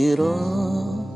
حيران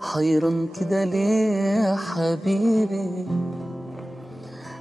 حيران كده ليه يا حبيبي؟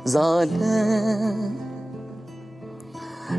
زعلان.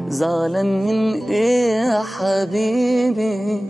زعلان من إيه يا حبيبي؟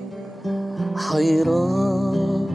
حيران.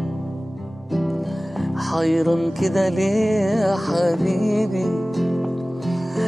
حيران كده ليه يا حبيبي؟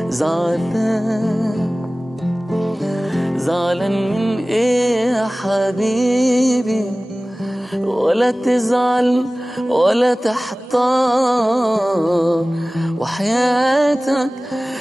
زعلان. زعلان من إيه يا حبيبي ولا تزعل ولا تحتار. وحياتك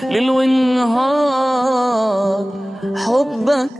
ليل ونهار حبك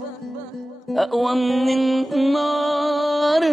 أقوى من النار.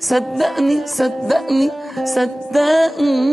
صدقني صدقني صدقني.